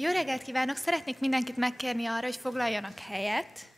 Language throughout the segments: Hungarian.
Jó reggelt kívánok! Szeretnék mindenkit megkérni arra, hogy foglaljanak helyet.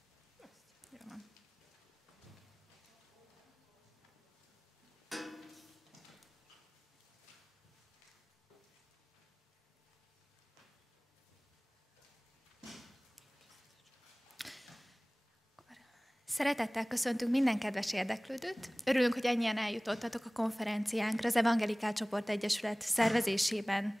Szeretettel köszöntünk minden kedves érdeklődőt. Örülünk, hogy ennyien eljutottatok a konferenciánkra az Evangelikál Csoport Egyesület szervezésében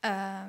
ö,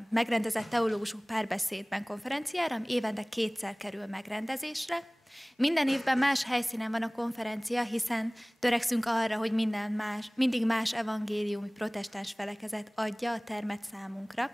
megrendezett teológusok párbeszédben konferenciára, ami évente kétszer kerül megrendezésre. Minden évben más helyszínen van a konferencia, hiszen törekszünk arra, hogy minden más, mindig más evangéliumi protestáns felekezet adja a termet számunkra.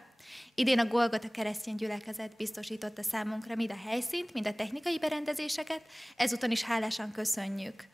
Idén a Golgota keresztény gyülekezet biztosította számunkra mind a helyszínt, mind a technikai berendezéseket, ezúton is hálásan köszönjük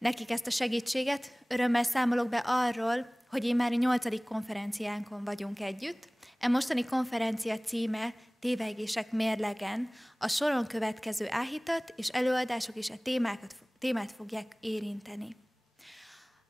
nekik ezt a segítséget. Örömmel számolok be arról, hogy én már a nyolcadik konferenciánkon vagyunk együtt. E mostani konferencia címe Tévegések mérlegen a soron következő áhítat és előadások is a témákat, témát fogják érinteni.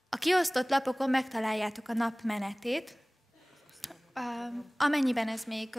A kiosztott lapokon megtaláljátok a nap menetét, Amennyiben ez még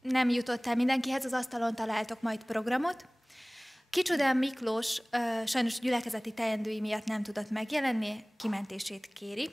nem jutott el mindenkihez, az asztalon találtok majd programot. Kicsodán Miklós sajnos gyülekezeti teendői miatt nem tudott megjelenni, kimentését kéri.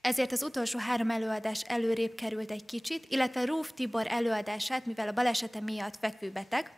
Ezért az utolsó három előadás előrébb került egy kicsit, illetve Rúf Tibor előadását, mivel a balesete miatt fekvőbeteg,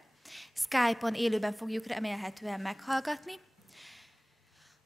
Skype-on élőben fogjuk remélhetően meghallgatni.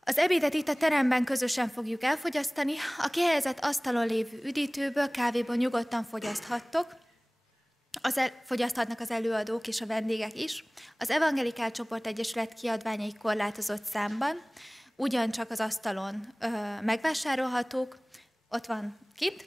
Az ebédet itt a teremben közösen fogjuk elfogyasztani. A kihelyezett asztalon lévő üdítőből, kávéból nyugodtan fogyaszthattok. Az el, fogyaszthatnak az előadók és a vendégek is. Az Evangelikál Csoport Egyesület kiadványai korlátozott számban, ugyancsak az asztalon ö, megvásárolhatók, ott van kint.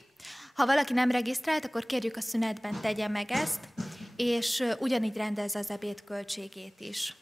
Ha valaki nem regisztrált, akkor kérjük a szünetben tegye meg ezt, és ugyanígy rendezze az ebéd költségét is.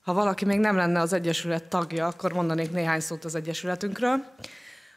Ha valaki még nem lenne az Egyesület tagja, akkor mondanék néhány szót az Egyesületünkről.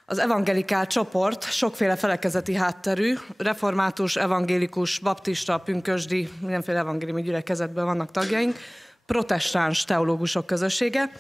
Az evangelikál csoport sokféle felekezeti hátterű, református, evangélikus, baptista, pünkösdi, mindenféle evangéliumi gyülekezetből vannak tagjaink, protestáns teológusok közössége,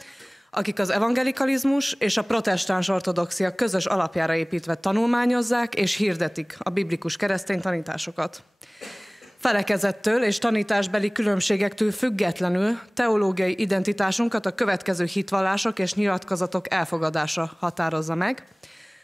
akik az evangelikalizmus és a protestáns ortodoxia közös alapjára építve tanulmányozzák és hirdetik a biblikus keresztény tanításokat felekezettől és tanításbeli különbségektől függetlenül teológiai identitásunkat a következő hitvallások és nyilatkozatok elfogadása határozza meg.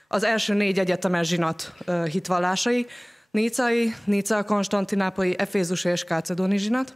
Az első négy egyetemes zsinat hitvallásai, Nícai, Níca, Konstantinápolyi, Efézusi és Kálcedóni zsinat.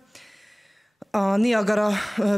A Niagara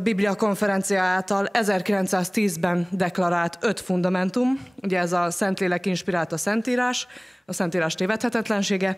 Biblia konferencia által 1910-ben deklarált öt fundamentum, ugye ez a Szentlélek inspirált a Szentírás, a Szentírás tévedhetetlensége,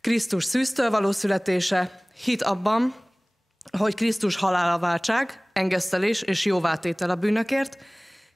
Krisztus szűztől való születése, hit abban, hogy Krisztus halála váltság, engesztelés és jóvátétel a bűnökért,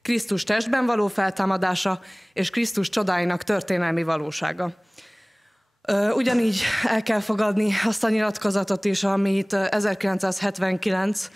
Krisztus testben való feltámadása és Krisztus csodáinak történelmi valósága. Ugyanígy el kell fogadni azt a nyilatkozatot is, amit 1979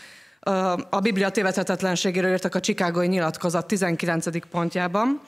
a Biblia tévedhetetlenségéről írtak a Csikágoi nyilatkozat 19. pontjában,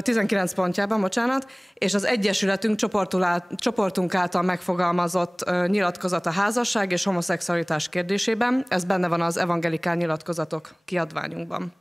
19 pontjában, bocsánat, és az Egyesületünk csoportunk által megfogalmazott nyilatkozat a házasság és homoszexualitás kérdésében, ez benne van az evangelikál nyilatkozatok kiadványunkban.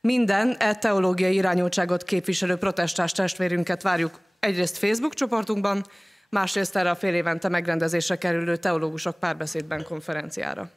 Minden e teológiai irányultságot képviselő protestás testvérünket várjuk egyrészt Facebook csoportunkban, másrészt erre a fél évente megrendezésre kerülő teológusok párbeszédben konferenciára.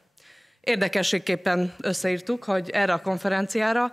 Érdekességképpen összeírtuk, hogy erre a konferenciára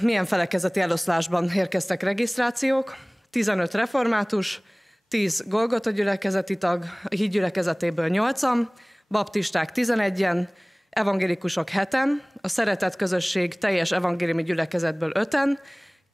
milyen felekezeti eloszlásban érkeztek regisztrációk. 15 református, 10 Golgota gyülekezeti tag, a híd gyülekezetéből 8-an, baptisták 11-en, evangélikusok 7-en, a szeretett közösség teljes evangéliumi gyülekezetből 5-en,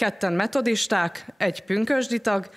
ketten metodisták, egy pünkösdi tag,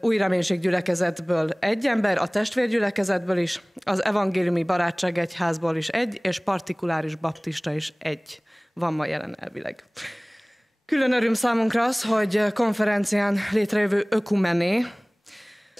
új reménység gyülekezetből egy ember, a testvérgyülekezetből is, az evangéliumi barátság egyházból is egy, és partikuláris baptista is egy van ma jelen elvileg. Külön öröm számunkra az, hogy konferencián létrejövő ökumené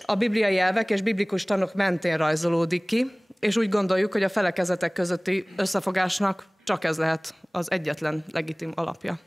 a bibliai elvek és biblikus tanok mentén rajzolódik ki, és úgy gondoljuk, hogy a felekezetek közötti összefogásnak csak ez lehet az egyetlen legitim alapja.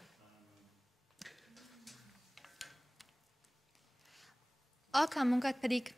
Alkalmunkat pedig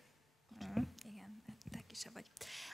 igen, egy kis se vagy.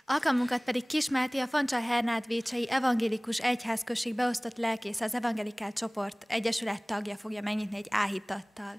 Alkalmunkat pedig Kismáti, a Fancsa Hernád Vécsei Evangélikus Egyházközség beosztott lelkész, az Evangelikál Csoport Egyesület tagja fogja megnyitni egy áhítattal.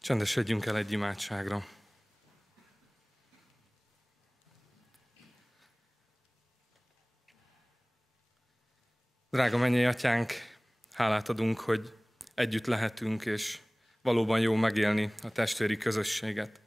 Csendesedjünk el egy imádságra. Drága mennyei atyánk, hálát adunk, hogy együtt lehetünk, és valóban jó megélni a testvéri közösséget.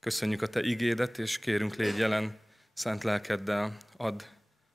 Köszönjük a Te igédet, és kérünk légy jelen szent lelkeddel, ad,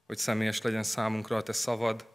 hogy személyes legyen számunkra a Te szavad,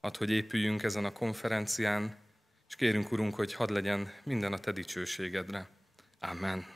ad, hogy épüljünk ezen a konferencián, és kérünk, Urunk, hogy hadd legyen minden a Te dicsőségedre. Amen.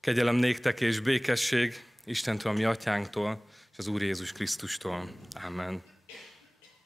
Kegyelem néktek és békesség Istentől, a mi atyánktól, és az Úr Jézus Krisztustól. Amen.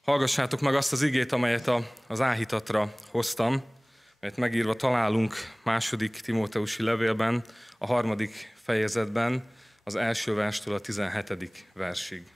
Hallgassátok meg azt az igét, amelyet a, az áhítatra hoztam, mert megírva találunk második Timóteusi levélben, a harmadik fejezetben, az első verstől a tizenhetedik versig.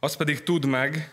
Azt pedig tudd meg,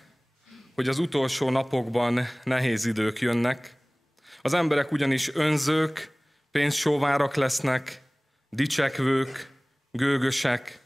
hogy az utolsó napokban nehéz idők jönnek. Az emberek ugyanis önzők, pénzsóvárak lesznek, dicsekvők, gőgösek,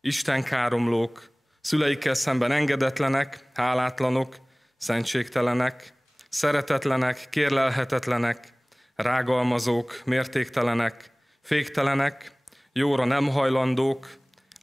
istenkáromlók, szüleikkel szemben engedetlenek, hálátlanok, szentségtelenek, szeretetlenek, kérlelhetetlenek, rágalmazók, mértéktelenek, féktelenek, jóra nem hajlandók,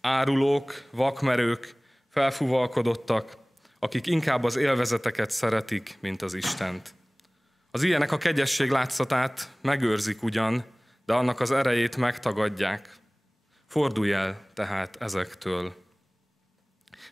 árulók, vakmerők, felfúvalkodottak, akik inkább az élvezeteket szeretik, mint az Istent. Az ilyenek a kegyesség látszatát megőrzik ugyan, de annak az erejét megtagadják. Fordulj el tehát ezektől.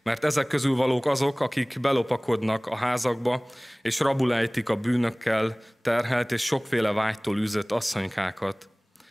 Mert ezek közül valók azok, akik belopakodnak a házakba, és rabulejtik a bűnökkel terhelt és sokféle vágytól űzött asszonykákat.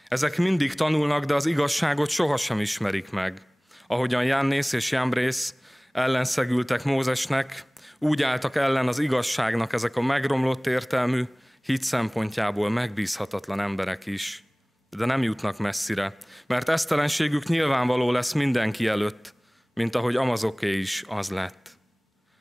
Ezek mindig tanulnak, de az igazságot sohasem ismerik meg. Ahogyan Jánnész és Jámbrész ellenszegültek Mózesnek, úgy álltak ellen az igazságnak ezek a megromlott értelmű, hit szempontjából megbízhatatlan emberek is. De nem jutnak messzire, mert esztelenségük nyilvánvaló lesz mindenki előtt, mint ahogy Amazoké is az lett.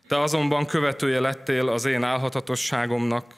Te azonban követője lettél az én álhatatosságomnak,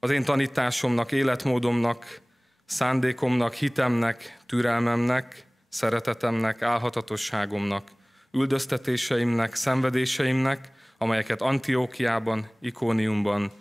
az én tanításomnak, életmódomnak, szándékomnak, hitemnek, türelmemnek, szeretetemnek, álhatatosságomnak, üldöztetéseimnek, szenvedéseimnek, amelyeket Antiókiában, Ikóniumban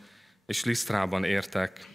és Lisztrában értek.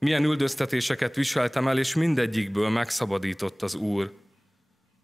Milyen üldöztetéseket viseltem el, és mindegyikből megszabadított az Úr.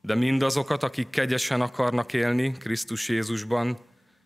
De mindazokat, akik kegyesen akarnak élni Krisztus Jézusban,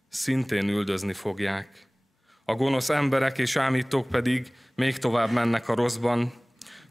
szintén üldözni fogják. A gonosz emberek és ámítók pedig még tovább mennek a rosszban,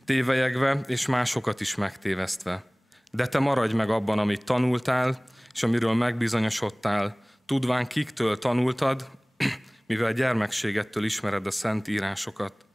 tévejegve és másokat is megtévesztve. De te maradj meg abban, amit tanultál, és amiről megbizonyosodtál, tudván kiktől tanultad, mivel gyermekségettől ismered a szent írásokat,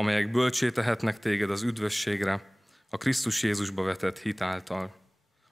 amelyek bölcsé tehetnek téged az üdvösségre, a Krisztus Jézusba vetett hit által.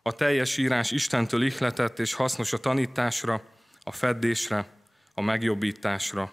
A teljes írás Istentől ihletett és hasznos a tanításra, a feddésre, a megjobbításra,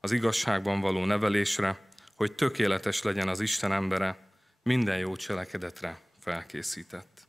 az igazságban való nevelésre, hogy tökéletes legyen az Isten embere, minden jó cselekedetre felkészített.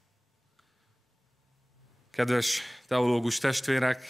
Kedves teológus testvérek,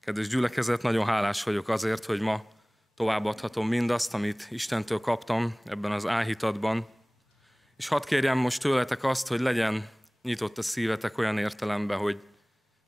kedves gyülekezet, nagyon hálás vagyok azért, hogy ma továbbadhatom mindazt, amit Istentől kaptam ebben az áhítatban. És hadd kérjem most tőletek azt, hogy legyen nyitott a szívetek olyan értelemben, hogy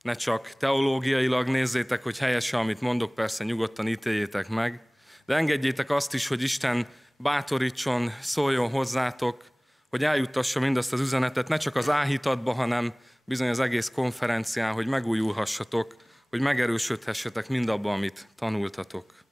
ne csak teológiailag nézzétek, hogy helyes amit mondok, persze nyugodtan ítéljétek meg, de engedjétek azt is, hogy Isten bátorítson, szóljon hozzátok, hogy eljuttassa mindazt az üzenetet ne csak az áhítatba, hanem bizony az egész konferencián, hogy megújulhassatok, hogy megerősödhessetek mindabban, amit tanultatok.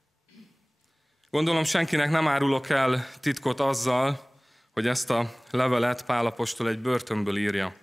Gondolom senkinek nem árulok el titkot azzal, hogy ezt a levelet Pálapostól egy börtönből írja.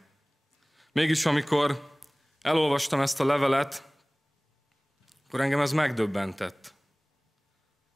Mégis amikor elolvastam ezt a levelet, akkor engem ez megdöbbentett.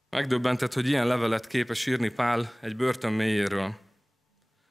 Megdöbbentett, hogy ilyen levelet képes írni Pál egy börtön mélyéről.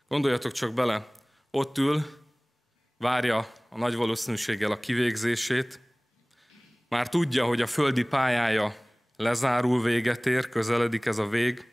Gondoljatok csak bele, ott ül, várja a nagy valószínűséggel a kivégzését, már tudja, hogy a földi pályája lezárul, véget ér, közeledik ez a vég,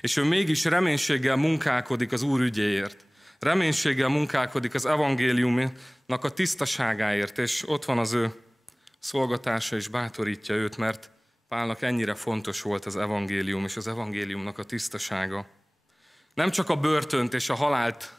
és ő mégis reménységgel munkálkodik az Úr ügyéért. reménységgel munkálkodik az evangéliumnak a tisztaságáért, és ott van az ő szolgatása, és bátorítja őt, mert Pálnak ennyire fontos volt az evangélium és az evangéliumnak a tisztasága. Nem csak a börtönt és a halált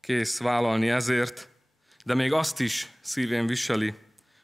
kész vállalni ezért, de még azt is szívén viseli,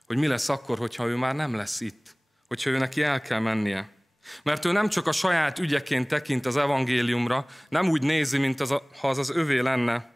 hogy mi lesz akkor, hogyha ő már nem lesz itt, hogyha ő neki el kell mennie. Mert ő nem csak a saját ügyeként tekint az evangéliumra, nem úgy nézi, mint az a, ha az az övé lenne,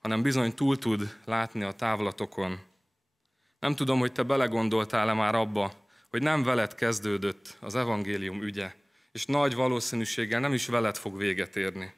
hanem bizony túl tud látni a távlatokon. Nem tudom, hogy te belegondoltál-e már abba, hogy nem veled kezdődött az evangélium ügye, és nagy valószínűséggel nem is veled fog véget érni.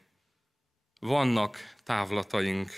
Vannak távlataink.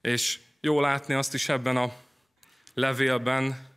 És jó látni azt is ebben a levélben,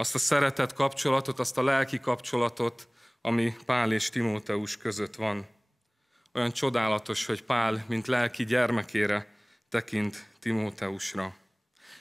azt a szeretet kapcsolatot, azt a lelki kapcsolatot, ami Pál és Timóteus között van. Olyan csodálatos, hogy Pál, mint lelki gyermekére tekint Timóteusra.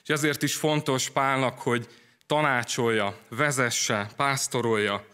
És ezért is fontos Pálnak, hogy tanácsolja, vezesse, pásztorolja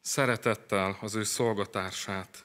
szeretettel az ő szolgatársát.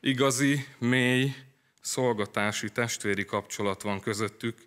Igazi, mély, szolgatási, testvéri kapcsolat van közöttük,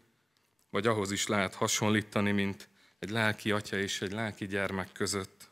vagy ahhoz is lehet hasonlítani, mint egy lelki atya és egy lelki gyermek között.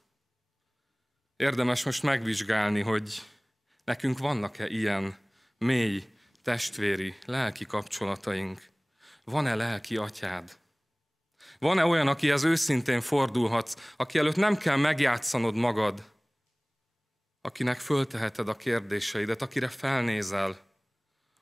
Érdemes most megvizsgálni, hogy nekünk vannak-e ilyen mély, testvéri, lelki kapcsolataink. Van-e lelki atyád? Van-e olyan, akihez őszintén fordulhatsz, aki előtt nem kell megjátszanod magad, akinek fölteheted a kérdéseidet, akire felnézel,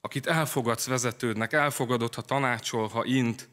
akit elfogadsz vezetődnek, elfogadod, ha tanácsol, ha int,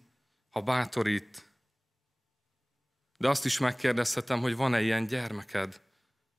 ha bátorít. De azt is megkérdezhetem, hogy van-e ilyen gyermeked,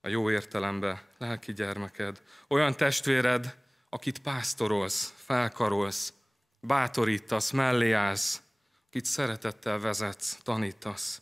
a jó értelemben, lelki gyermeked, olyan testvéred, akit pásztorolsz, felkarolsz, bátorítasz, mellé állsz, akit szeretettel vezetsz, tanítasz,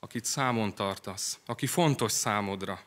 akit számon tartasz, aki fontos számodra.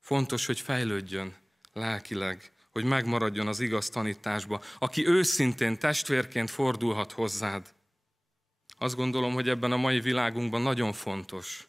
Fontos, hogy fejlődjön lelkileg, hogy megmaradjon az igaz tanításba, aki őszintén testvérként fordulhat hozzád. Azt gondolom, hogy ebben a mai világunkban nagyon fontos,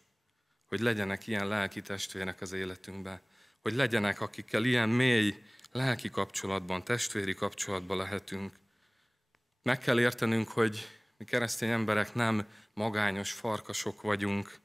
hogy legyenek ilyen lelki testvérek az életünkben, hogy legyenek, akikkel ilyen mély lelki kapcsolatban, testvéri kapcsolatban lehetünk. Meg kell értenünk, hogy mi keresztény emberek nem magányos farkasok vagyunk,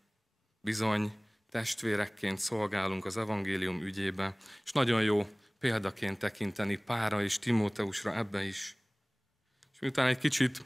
bizony testvérekként szolgálunk az evangélium ügyébe, és nagyon jó példaként tekinteni Pára és Timóteusra ebbe is. És miután egy kicsit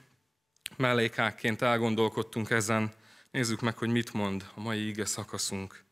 mellékákként elgondolkodtunk ezen, nézzük meg, hogy mit mond a mai ige szakaszunk.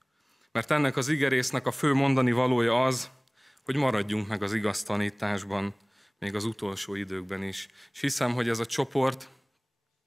Mert ennek az igerésznek a fő mondani valója az, hogy maradjunk meg az igaz tanításban, még az utolsó időkben is. És hiszem, hogy ez a csoport,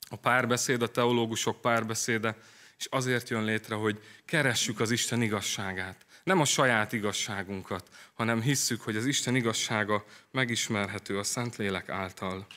a párbeszéd, a teológusok párbeszéde, és azért jön létre, hogy keressük az Isten igazságát. Nem a saját igazságunkat, hanem hisszük, hogy az Isten igazsága megismerhető a Szentlélek által.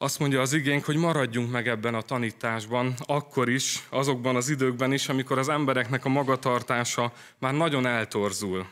Azt mondja az igénk, hogy maradjunk meg ebben a tanításban, akkor is, azokban az időkben is, amikor az embereknek a magatartása már nagyon eltorzul.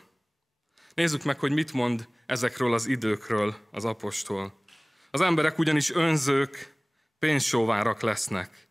Nézzük meg, hogy mit mond ezekről az időkről az apostol. Az emberek ugyanis önzők, pénzsóvárak lesznek,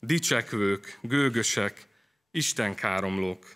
dicsekvők, gőgösek, istenkáromlók.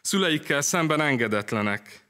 Szüleikkel szemben engedetlenek,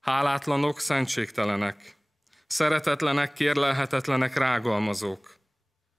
hálátlanok, szentségtelenek, szeretetlenek, kérlelhetetlenek, rágalmazók,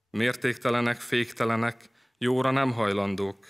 mértéktelenek, féktelenek, jóra nem hajlandók,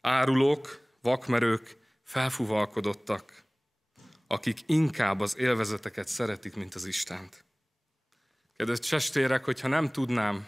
árulók, vakmerők, felfuvalkodottak, akik inkább az élvezeteket szeretik, mint az Istent. Kedves testvérek, hogyha nem tudnám,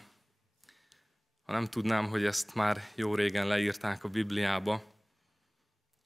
ha nem tudnám, hogy ezt már jó régen leírták a Bibliába,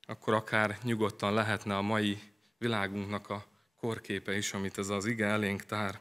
akkor akár nyugodtan lehetne a mai világunknak a korképe is, amit ez az ige elénk tár.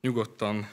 Nyugodtan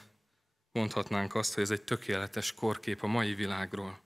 mondhatnánk azt, hogy ez egy tökéletes korkép a mai világról.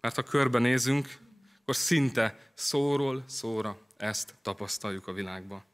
Mert ha körbenézünk, akkor szinte szóról szóra ezt tapasztaljuk a világban.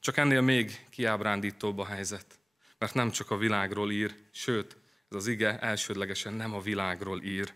Csak ennél még kiábrándítóbb a helyzet, mert nem csak a világról ír, sőt, ez az ige elsődlegesen nem a világról ír,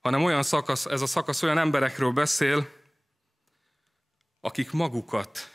hanem olyan szakasz, ez a szakasz olyan emberekről beszél, akik magukat,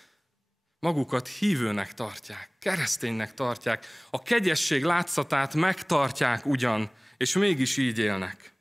magukat hívőnek tartják, kereszténynek tartják, a kegyesség látszatát megtartják ugyan, és mégis így élnek.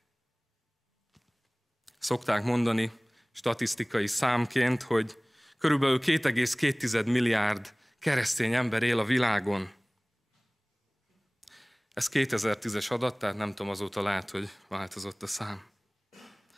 Szokták mondani statisztikai számként, hogy körülbelül 2,2 milliárd keresztény ember él a világon. Ez 2010-es adat, tehát nem tudom, azóta lehet, hogy változott a szám.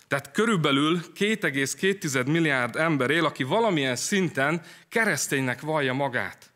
Tehát körülbelül 2,2 milliárd ember él, aki valamilyen szinten kereszténynek vallja magát.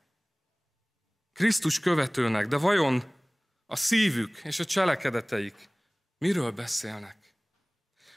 Krisztus követőnek, de vajon a szívük és a cselekedeteik miről beszélnek?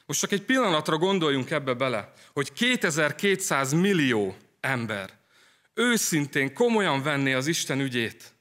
Most csak egy pillanatra gondoljunk ebbe bele, hogy 2200 millió ember őszintén, komolyan venné az Isten ügyét.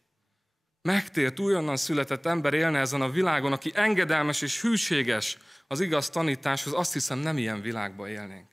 Megtért, újonnan született ember élne ezen a világon, aki engedelmes és hűséges az igaz tanításhoz, azt hiszem nem ilyen világba élnénk.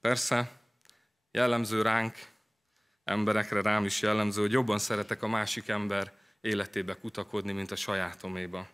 Persze, jellemző ránk, emberekre rám is jellemző, hogy jobban szeretek a másik ember életébe kutakodni, mint a sajátoméba.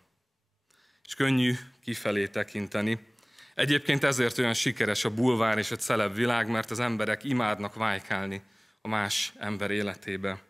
És könnyű kifelé tekinteni. Egyébként ezért olyan sikeres a bulvár és a celeb világ, mert az emberek imádnak vájkálni a más ember életébe.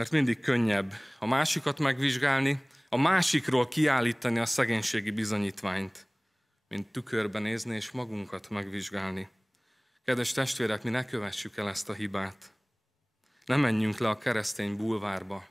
Mert mindig könnyebb a másikat megvizsgálni, a másikról kiállítani a szegénységi bizonyítványt, mint tükörbe nézni és magunkat megvizsgálni. Kedves testvérek, mi ne kövessük el ezt a hibát. Ne menjünk le a keresztény bulvárba.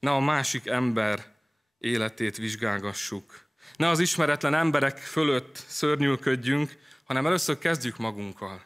Ne a másik ember életét vizsgálgassuk. Ne az ismeretlen emberek fölött szörnyülködjünk, hanem először kezdjük magunkkal.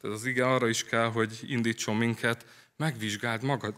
Tehát az ige arra is kell, hogy indítson minket, megvizsgáld magad,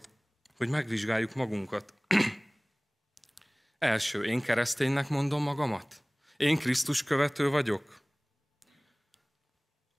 hogy megvizsgáljuk magunkat. Első, én kereszténynek mondom magamat? Én Krisztus követő vagyok?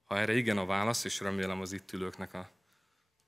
Ha erre igen a válasz, és remélem az itt ülőknek a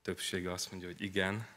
többsége azt mondja, hogy igen,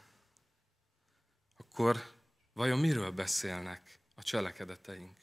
akkor vajon miről beszélnek a cselekedeteink?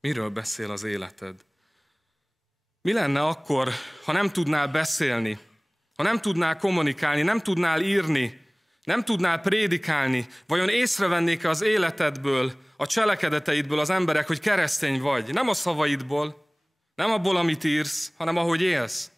Miről beszél az életed? Mi lenne akkor, ha nem tudnál beszélni, ha nem tudnál kommunikálni, nem tudnál írni, nem tudnál prédikálni, vajon észrevennék-e az életedből, a cselekedeteidből az emberek, hogy keresztény vagy? Nem a szavaidból, nem abból, amit írsz, hanem ahogy élsz.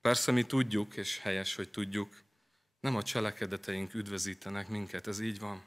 Persze mi tudjuk, és helyes, hogy tudjuk, nem a cselekedeteink üdvözítenek minket, ez így van.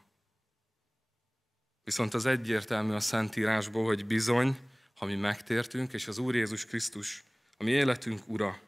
Viszont az egyértelmű a Szentírásból, hogy bizony, ha mi megtértünk, és az Úr Jézus Krisztus, a mi életünk ura,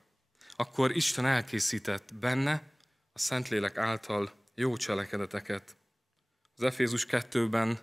akkor Isten elkészített benne a Szentlélek által jó cselekedeteket. Az Efézus 2-ben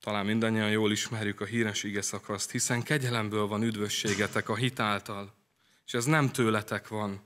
talán mindannyian jól ismerjük a híres ige szakaszt, hiszen kegyelemből van üdvösségetek a hit által, és ez nem tőletek van.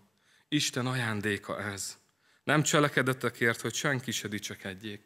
Isten ajándéka ez. Nem cselekedetekért, hogy senki se dicsekedjék.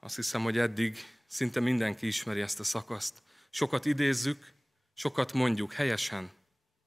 Azt hiszem, hogy eddig szinte mindenki ismeri ezt a szakaszt. Sokat idézzük, sokat mondjuk helyesen.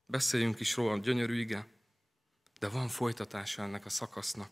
Beszéljünk is róla, gyönyörű ige. De van folytatása ennek a szakasznak.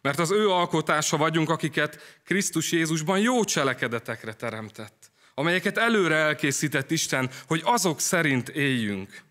Mert az ő alkotása vagyunk, akiket Krisztus Jézusban jó cselekedetekre teremtett, amelyeket előre elkészített Isten, hogy azok szerint éljünk.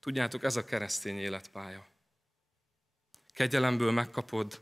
Tudjátok, ez a keresztény életpálya. Kegyelemből megkapod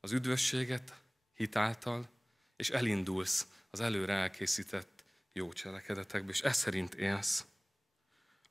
az üdvösséget hitáltal, és elindulsz az előre elkészített jó cselekedetekbe, és ez szerint élsz.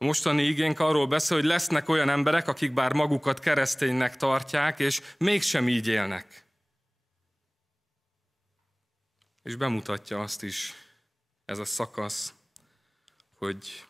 A mostani igénk arról beszél, hogy lesznek olyan emberek, akik bár magukat kereszténynek tartják, és mégsem így élnek. És bemutatja azt is ez a szakasz, hogy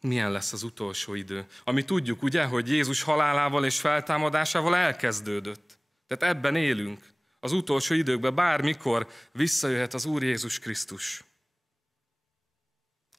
milyen lesz az utolsó idő. Ami tudjuk, ugye, hogy Jézus halálával és feltámadásával elkezdődött. Tehát ebben élünk. Az utolsó időkben bármikor visszajöhet az Úr Jézus Krisztus.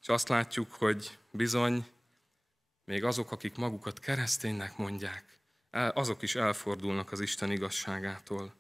És azt látjuk, hogy bizony, még azok, akik magukat kereszténynek mondják, azok is elfordulnak az Isten igazságától.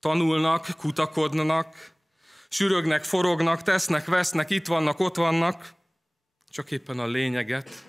Tanulnak, kutakodnak, sürögnek, forognak, tesznek, vesznek, itt vannak, ott vannak, csak éppen a lényeget,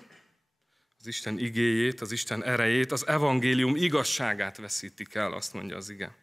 az Isten igéjét, az Isten erejét, az evangélium igazságát veszítik el, azt mondja az ige.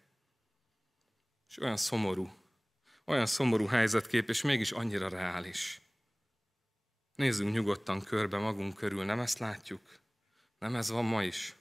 És olyan szomorú, olyan szomorú helyzetkép, és mégis annyira reális. Nézzünk nyugodtan körbe magunk körül, nem ezt látjuk? Nem ez van ma is?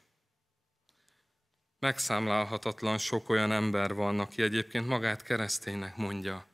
Megszámlálhatatlan sok olyan ember van, aki egyébként magát kereszténynek mondja,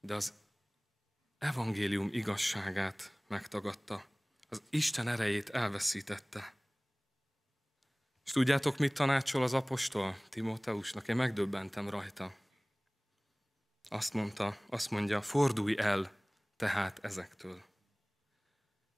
de az evangélium igazságát megtagadta. Az Isten erejét elveszítette. És tudjátok, mit tanácsol az apostol Timóteusnak? Én megdöbbentem rajta. Azt mondta, azt mondja, fordulj el tehát ezektől.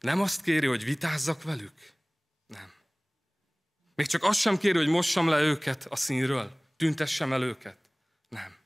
Nem azt kéri, hogy vitázzak velük? Nem. Még csak azt sem kéri, hogy mossam le őket a színről, tüntessem el őket. Nem.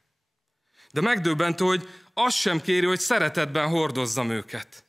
De megdöbbentő, hogy azt sem kéri, hogy szeretetben hordozzam őket.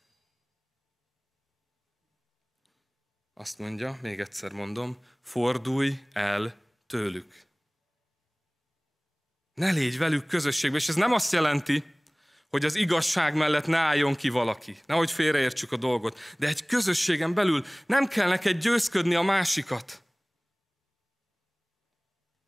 Azt mondja, még egyszer mondom, fordulj el tőlük. Ne légy velük közösségben. És ez nem azt jelenti, hogy az igazság mellett ne álljon ki valaki. Nehogy félreértsük a dolgot. De egy közösségen belül nem kell neked győzködni a másikat.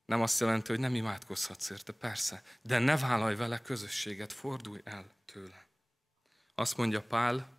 Nem azt jelenti, hogy nem imádkozhatsz érte, persze. De ne vállalj vele közösséget, fordulj el tőle. Azt mondja Pál,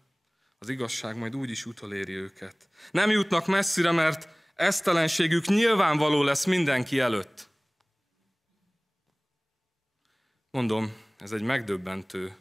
az igazság majd úgy is utoléri őket. Nem jutnak messzire, mert esztelenségük nyilvánvaló lesz mindenki előtt. Mondom, ez egy megdöbbentő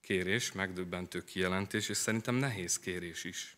kérés, megdöbbentő kijelentés, és szerintem nehéz kérés is.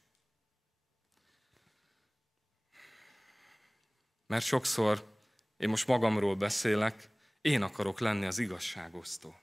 Mert sokszor, én most magamról beszélek, én akarok lenni az igazságosztó.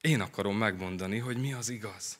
Én akarom megmondani, hogy mi az igaz.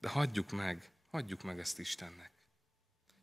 De hagyjuk meg, hagyjuk meg ezt Istennek.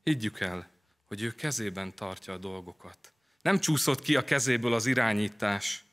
Higgyük el, hogy ő kezében tartja a dolgokat. Nem csúszott ki a kezéből az irányítás.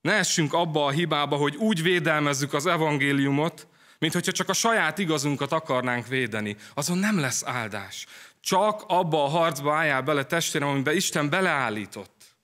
Ne essünk abba a hibába, hogy úgy védelmezzük az evangéliumot, mint hogyha csak a saját igazunkat akarnánk védeni. Azon nem lesz áldás. Csak abba a harcba álljál bele testvérem, amiben Isten beleállított.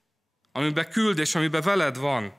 Amiben küldés, amiben veled van.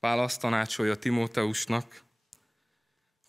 Pál azt tanácsolja Timóteusnak,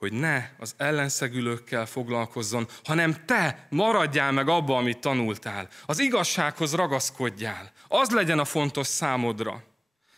hogy ne az ellenszegülőkkel foglalkozzon, hanem te maradjál meg abba, amit tanultál. Az igazsághoz ragaszkodjál. Az legyen a fontos számodra.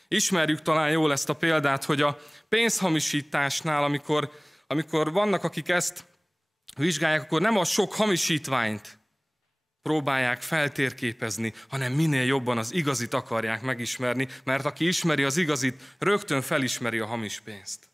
Ismerjük talán jól ezt a példát, hogy a pénzhamisításnál, amikor, amikor vannak, akik ezt vizsgálják, akkor nem a sok hamisítványt próbálják feltérképezni, hanem minél jobban az igazit akarják megismerni, mert aki ismeri az igazit, rögtön felismeri a hamis pénzt.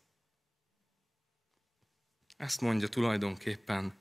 Ezt mondja tulajdonképpen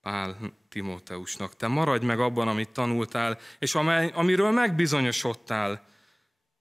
Pál Timóteusnak. Te maradj meg abban, amit tanultál, és amely, amiről megbizonyosodtál,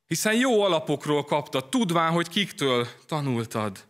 hiszen jó alapokról kaptad, tudván, hogy kiktől tanultad.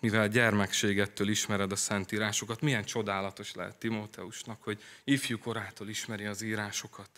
Mivel gyermekségettől ismered a szentírásokat, milyen csodálatos lehet Timóteusnak, hogy ifjú korától ismeri az írásokat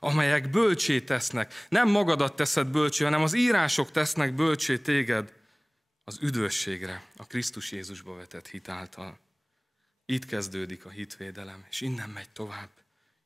amelyek bölcsé tesznek. Nem magadat teszed bölcsé, hanem az írások tesznek bölcsé téged az üdvösségre, a Krisztus Jézusba vetett hit által. Itt kezdődik a hitvédelem, és innen megy tovább.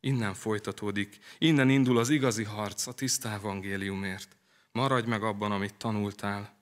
Innen folytatódik, innen indul az igazi harc a tiszta evangéliumért. Maradj meg abban, amit tanultál.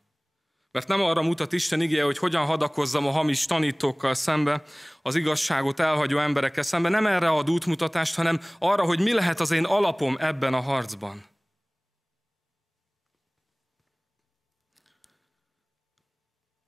Mert nem arra mutat Isten igéje, hogy hogyan hadakozzam a hamis tanítókkal szembe, az igazságot elhagyó emberekkel szembe. Nem erre ad útmutatást, hanem arra, hogy mi lehet az én alapom ebben a harcban.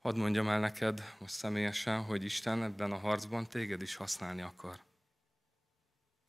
Hadd mondjam el neked most személyesen, hogy Isten ebben a harcban téged is használni akar.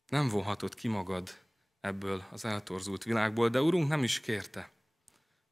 Nem vonhatod ki magad ebből az eltorzult világból, de Urunk nem is kérte,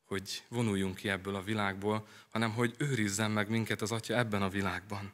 hogy vonuljunk ki ebből a világból, hanem hogy őrizzen meg minket az Atya ebben a világban.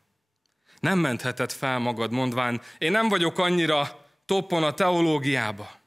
Nem mentheted fel magad mondván, én nem vagyok annyira toppon a teológiába.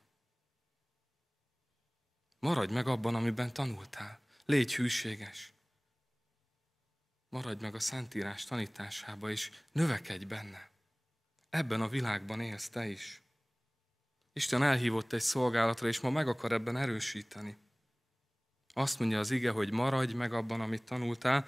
Maradj meg abban, amiben tanultál. Légy hűséges. Maradj meg a Szentírás tanításába, és növekedj benne. Ebben a világban élsz te is. Isten elhívott egy szolgálatra, és ma meg akar ebben erősíteni. Azt mondja az ige, hogy maradj meg abban, amit tanultál,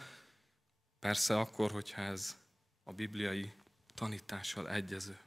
persze akkor, hogyha ez a bibliai tanítással egyező.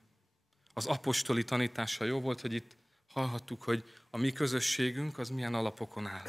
Az apostoli tanítással jó volt, hogy itt hallhattuk, hogy a mi közösségünk az milyen alapokon áll.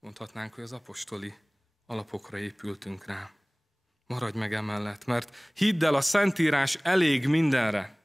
Mondhatnánk, hogy az apostoli alapokra épültünk rá. Maradj meg emellett, mert hidd el, a Szentírás elég mindenre.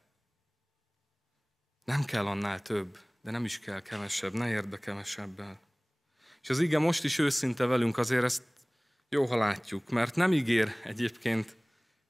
Nem kell annál több, de nem is kell kevesebb, ne érde kevesebbel. És az ige most is őszinte velünk, azért ezt jó, ha látjuk, mert nem ígér egyébként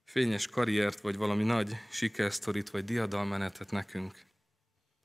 fényes karriert, vagy valami nagy sikersztorit, vagy diadalmenetet nekünk.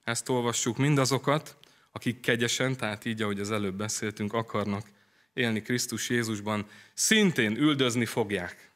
Ezt olvassuk mindazokat, akik kegyesen, tehát így, ahogy az előbb beszéltünk, akarnak élni Krisztus Jézusban, szintén üldözni fogják.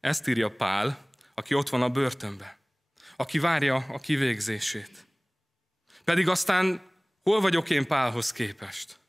Ezt írja Pál, aki ott van a börtönben, aki várja a kivégzését. Pedig aztán hol vagyok én Pálhoz képest?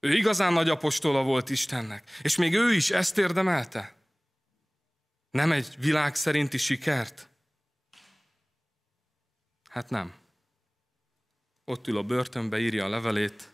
Ő igazán nagy apostola volt Istennek. És még ő is ezt érdemelte? Nem egy világ szerinti sikert? Hát nem. Ott ül a börtönbe, írja a levelét,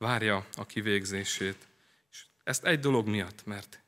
várja a kivégzését. És ezt egy dolog miatt, mert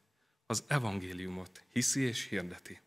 az evangéliumot hiszi és hirdeti.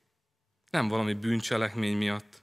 Nem valami bűncselekmény miatt,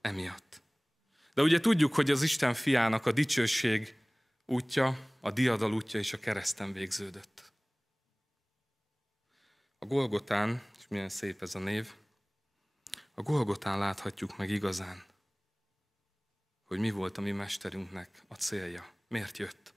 emiatt. De ugye tudjuk, hogy az Isten fiának a dicsőség útja, a diadal útja és a kereszten végződött. A Golgotán, és milyen szép ez a név, a Golgotán láthatjuk meg igazán, hogy mi volt a mi mesterünknek a célja. Miért jött?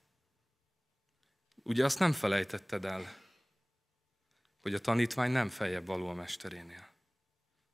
Ugye azt nem felejtetted el, hogy a tanítvány nem feljebb való a mesterénél.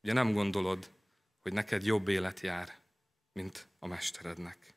Ugye nem gondolod, hogy neked jobb élet jár, mint a mesterednek.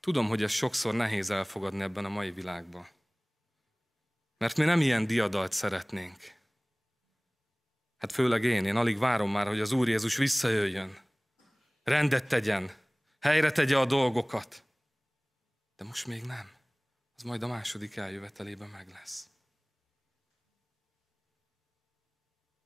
Tudom, hogy ez sokszor nehéz elfogadni ebben a mai világban. Mert mi nem ilyen diadalt szeretnénk. Hát főleg én, én alig várom már, hogy az Úr Jézus visszajöjjön. Rendet tegyen, helyre tegye a dolgokat. De most még nem. Az majd a második eljövetelében meg lesz.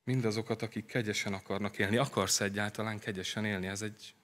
Mindazokat, akik kegyesen akarnak élni. Akarsz egyáltalán kegyesen élni? Ez egy,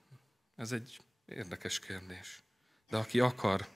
ez egy érdekes kérdés. De aki akar,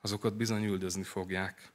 azokat bizony üldözni fogják.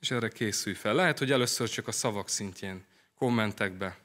És erre készülj fel. Lehet, hogy először csak a szavak szintjén, kommentekbe,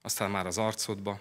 aztán már az arcodba.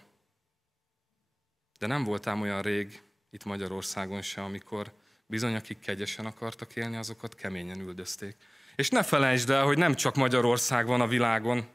De nem voltál olyan rég itt Magyarországon se, amikor bizony akik kegyesen akartak élni, azokat keményen üldözték. És ne felejtsd el, hogy nem csak Magyarország van a világon,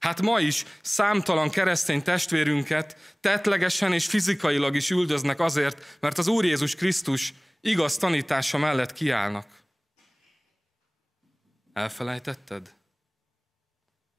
Hát ma is számtalan keresztény testvérünket tetlegesen és fizikailag is üldöznek azért, mert az Úr Jézus Krisztus igaz tanítása mellett kiállnak. Elfelejtetted?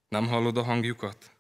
Nem hallod a hangjukat?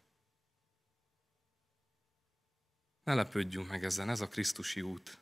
Ne lepődjünk meg ezen, ez a Krisztusi út.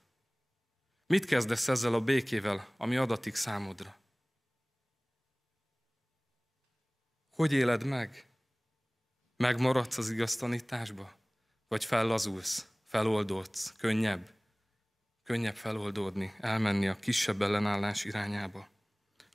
Mit kezdesz ezzel a békével, ami adatik számodra? Hogy éled meg? Megmaradsz az igaz tanításba? Vagy fellazulsz, feloldódsz, könnyebb? Könnyebb feloldódni, elmenni a kisebb ellenállás irányába.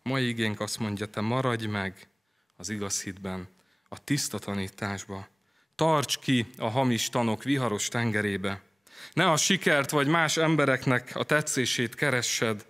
A mai igénk azt mondja, te maradj meg az igaz hitben, a tiszta tanításba. Tarts ki a hamis tanok viharos tengerébe. Ne a sikert vagy más embereknek a tetszését keressed,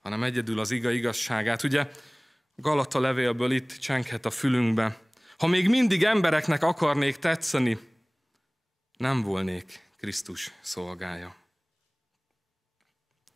hanem egyedül az iga igazságát. Ugye Galata levélből itt csenkhet a fülünkbe, ha még mindig embereknek akarnék tetszeni, nem volnék Krisztus szolgája.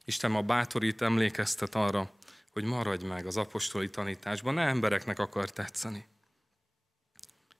Isten ma bátorít, emlékeztet arra, hogy maradj meg az apostoli tanításban, ne embereknek akar tetszeni.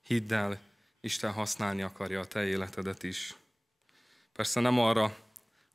Hidd el, Isten használni akarja a te életedet is. Persze nem arra,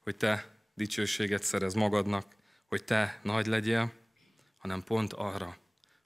hogy te dicsőséget szerez magadnak, hogy te nagy legyél, hanem pont arra,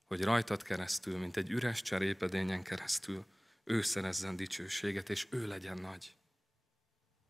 hogy rajtad keresztül, mint egy üres cserépedényen keresztül, ő szerezzen dicsőséget, és ő legyen nagy.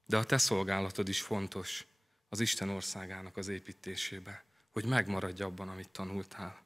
De a te szolgálatod is fontos az Isten országának az építésébe, hogy megmaradj abban, amit tanultál.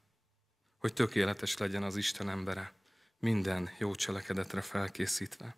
Hogy tökéletes legyen az Isten embere, minden jó cselekedetre felkészítve.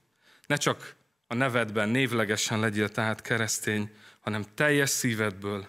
Ne csak a nevedben névlegesen legyél tehát keresztény, hanem teljes szívedből,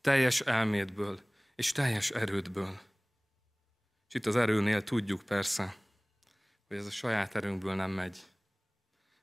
teljes elmédből és teljes erődből. És itt az erőnél tudjuk persze, hogy ez a saját erőnkből nem megy.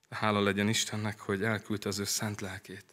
De hála legyen Istennek, hogy elküldte az ő szent lelkét.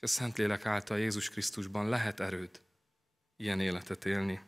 És a szent lélek által Jézus Krisztusban lehet erőd ilyen életet élni.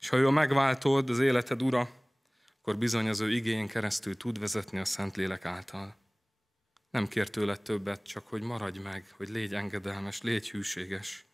És ha ő a megváltod, az életed ura, akkor bizony az ő igényen keresztül tud vezetni a szent lélek által. Nem kér tőled többet, csak hogy maradj meg, hogy légy engedelmes, légy hűséges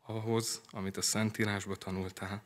ahhoz, amit a Szentírásba tanultál.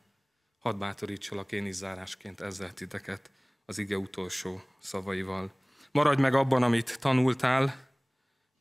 Hadd bátorítsalak én is zárásként ezzel titeket az ige utolsó szavaival. Maradj meg abban, amit tanultál,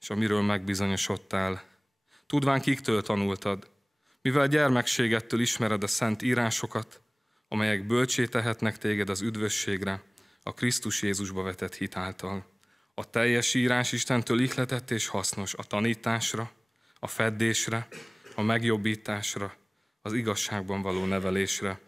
és amiről megbizonyosodtál. Tudván kiktől tanultad, mivel gyermekségettől ismered a szent írásokat, amelyek bölcsé tehetnek téged az üdvösségre, a Krisztus Jézusba vetett hit által. A teljes írás Istentől ihletett és hasznos a tanításra, a feddésre, a megjobbításra, az igazságban való nevelésre,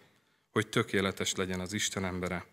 hogy tökéletes legyen az Isten embere,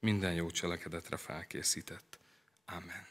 minden jó cselekedetre felkészített. Amen.